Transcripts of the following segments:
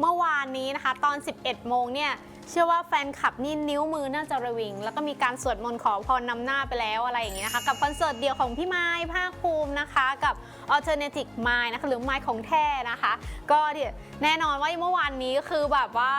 เมื่อวานนี้นะคะ ตอน 11 โมงเนี่ยเชื่อว่าแฟนคลับนี่นิ้วมือน่าจะระวิง แล้วก็มีการสวดมนต์ขอพรนำหน้าไปแล้วอะไรอย่างเงี้ยนะคะ กับคอนเสิร์ตเดียวของพี่ไม้ภาคภูมินะคะ กับ Alternative Mind นะคะ หรือไม้ของแท้นะคะ ก็เดี๋ยวแน่นอนว่าเมื่อวานนี้คือแบบว่า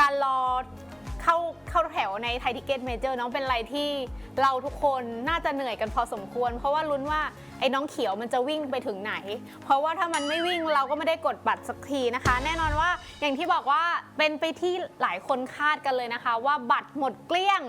การรอ เข้าเข้าแถวในไทยทิเก็ตเมเจอร์น้องเป็นอะไรที่เราทุกคนน่าจะเหนื่อยกันพอสมควร เพราะว่าลุ้นว่าไอ้น้องเขียวมันจะวิ่งไปถึงไหน เพราะว่าถ้ามันไม่วิ่งเราก็ไม่ได้กดบัตรสักทีนะคะ แน่นอนว่าอย่างที่บอกว่าเป็นไปที่หลายคนคาดกันเลยนะคะ ว่าบัตรหมดเกลี้ยง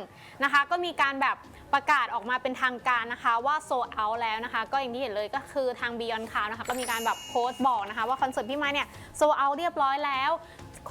นะคะ ก็มีการแบบประกาศออกมาเป็นทางการนะคะว่าโซเอาแล้วนะคะ ก็อย่างที่เห็นเลยก็คือทาง Beyond Cloud นะคะก็มีการแบบโพสต์บอกนะคะ ว่าคอนเสิร์ตพี่ไม้เนี่ยโซเอาเรียบร้อยแล้ว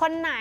คนไหน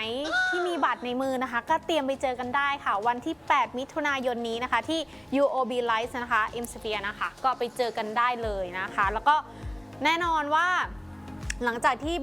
ที่มีบัตรในมือนะคะ ก็เตรียมไปเจอกันได้ค่ะ วันที่ 8 มิถุนายนนี้นะคะ ที่ UOB Live นะคะ M Sphere นะคะ ก็ไปเจอกันได้เลยนะคะ แล้วก็แน่นอนว่าหลังจากที่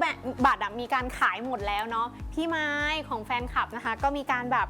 บัตรมีการขายหมดแล้วเนาะพี่ไม้ของแฟนคลับนะคะ ก็มีการแบบ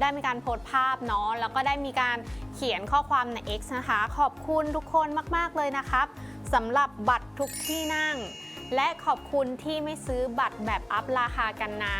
ได้มีการโพสต์ภาพเนาะแล้วก็ได้มีการเขียนข้อความใน X นะคะ ขอบคุณทุกคนมาก ๆ เลยนะครับสำหรับบัตรทุกที่นั่ง และขอบคุณที่ไม่ซื้อบัตรแบบอัพราคากันนะ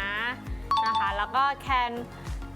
นะคะแล้วก็ can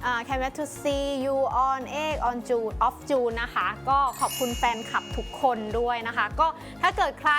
uh, can wait to see you on 8 on June of June นะคะ ก็ขอบคุณแฟนคลับทุกคนด้วยนะคะ ก็ถ้าเกิดใคร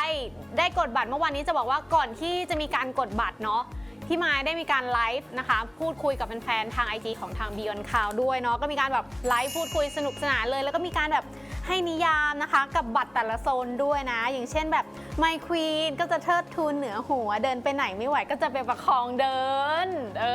ได้กดบัตรเมื่อวานนี้จะบอกว่าก่อนที่จะมีการกดบัตรเนาะพี่ไม้ได้มีการไลฟ์นะคะ พูดคุยกับแฟนๆทาง IG ของทาง Beyond Cloud ด้วยเนาะก็มีการแบบไลฟ์พูดคุยสนุกสนานเลย แล้วก็มีการแบบ ให้นิยามนะคะกับบัตรแต่ละโซนด้วยนะ อย่างเช่นแบบ My Queen ก็จะเทิดทูนเหนือหัว เดินไปไหนไม่ไหวก็จะไปประคองเดิน เอ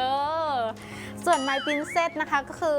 อ ส่วน My Princess นะคะก็คือ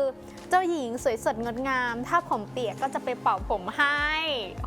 เจ้าหญิงสวยสดงดงาม ถ้าผมเปียกก็จะไปเป่าผมให้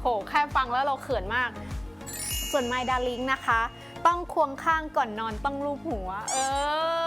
โห แค่ฟังแล้วเราเขินมาก ส่วน My Darling นะคะ ต้องควงข้างก่อนนอนต้องลูบหัว เอ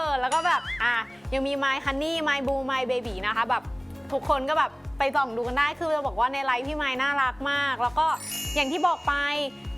อ แล้วก็แบบ อะ ยังมี My Honey My Boo My Baby นะคะ แบบ ทุกคนก็แบบ ไปส่องดูกันได้คือจะบอกว่าในไลฟ์พี่ไม้น่ารักมาก แล้วก็อย่างที่บอกไป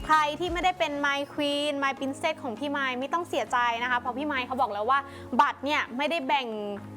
ใครที่ไม่ได้เป็น My Queen My Princess ของพี่ไม้ไม่ต้องเสียใจนะคะเพราะพี่ไม้เขาบอกแล้วว่าบัตรเนี่ยไม่ได้แบ่ง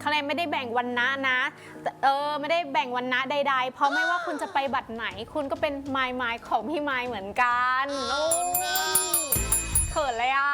คะแนนไม่ได้แบ่งวันนะนะแต่เออไม่ได้แบ่งวันนะใด ๆ เพราะไม่ว่าคุณจะไปบัตรไหน คุณก็เป็น My My ของพี่ไม้เหมือนกันโอ้เขินเลยอะ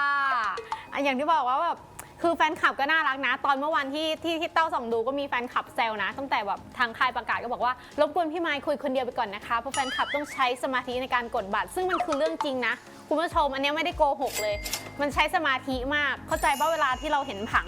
อะอย่างที่บอกว่าแบบ คือแฟนคลับก็น่ารักนะ ตอนเมื่อวันที่ที่ที่เต้าส่องดูก็มีแฟนคลับแซวนะ ตั้งแต่แบบทางค่ายประกาศก็บอกว่ารบกวนพี่ไมค์คุยคนเดียวไปก่อนนะคะ เพราะแฟนคลับต้องใช้สมาธิในการกดบัตร ซึ่งมันคือเรื่องจริงนะ คุณผู้ชมอันนี้ไม่ได้โกหกเลย มันใช้สมาธิมาก เข้าใจว่าเวลาที่เราเห็นผัง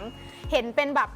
เห็นเป็นแบบ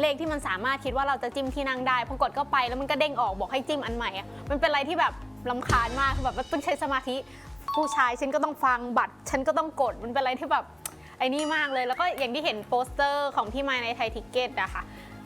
เลขที่มันสามารถคิดว่าเราจะจิ้มที่นั่งได้พอกดเข้าไปแล้วมันก็เด้งออกบอกให้จิ้มอันใหม่อะมันเป็นอะไรที่แบบลำคาญมากคือแบบว่าต้องใช้สมาธิผู้ชายฉันก็ต้องฟังบัตร ฉันก็ต้องกดมันเป็นอะไรที่แบบ ไอ้นี่มากเลย แล้วก็อย่างที่เห็นโปสเตอร์ของพี่ไม้ในไทยทิกเก็ตอะค่ะ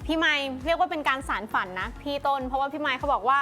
พี่ไม้เรียกว่าเป็นการสารฝันนะพี่ต้น เพราะว่าพี่ไม้เขาบอกว่า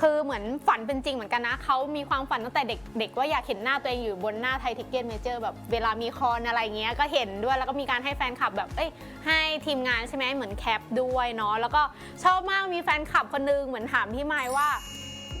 คือเหมือนฝันเป็นจริงเหมือนกันนะเขามีความฝันตั้งแต่เด็กเด็กว่าอยากเห็นหน้าตัวเองอยู่บนหน้าไทยทิกเก็ตเมเจอร์แบบเวลามีคอนอะไรเงี้ยก็เห็นด้วยแล้วก็มีการให้แฟนคลับแบบเอ้ยให้ทีมงานใช่ไหมเหมือนแคปด้วยเนาะแล้วก็ชอบมากมีแฟนคลับคนนึงเหมือนถามพี่ไม้ว่า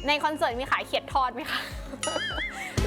ในคอนเสิร์ตมีขายเขียดทอดไหมคะ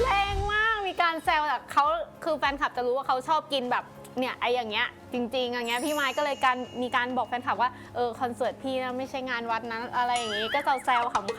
แรงมาก การแซวแบบเขาคือแฟนคลับจะรู้ว่าเขาชอบกินแบบเนี่ยไออย่างเงี้ยจริงๆอย่างเงี้ยพี่ไม้ก็เลยการมีการบอกแฟนคลับว่าเออคอนเสิร์ตพี่นะไม่ใช่งานวัดนะอะไรอย่างงี้ก็จะแซวขำ